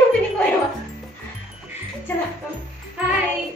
本当に怖いわ。じゃあ。はい。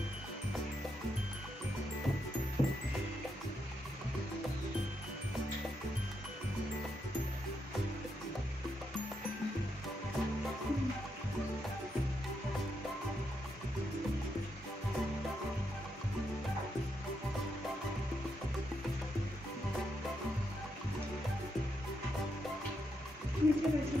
지금 지금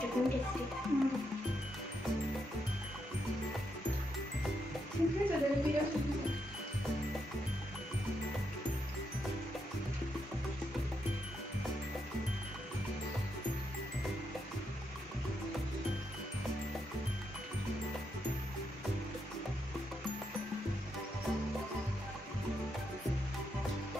지금 지금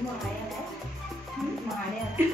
Mời em đấy Mời em Hãy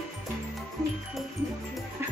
subscribe cho kênh Ghiền Mì Gõ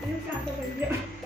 Để không bỏ lỡ những video hấp dẫn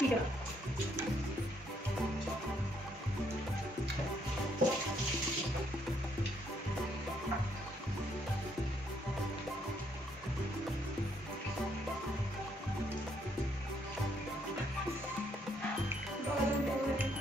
ठीक है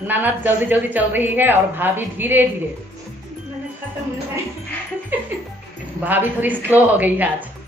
ननद जल्दी जल्दी चल रही है और भाभी धीरे धीरे। खत्म भाभी थोड़ी स्लो हो गई है आज।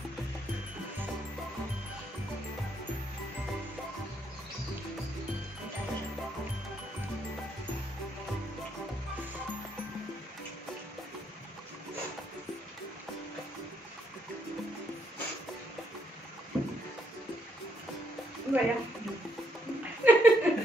भैया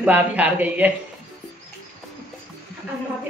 भाभी हार गई है।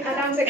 आराम से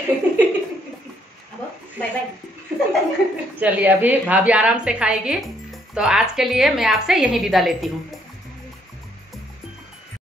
बाय बाय। चलिए अभी भाभी आराम से खाएगी। तो आज के लिए मैं आपसे यहीं विदा लेती हूँ।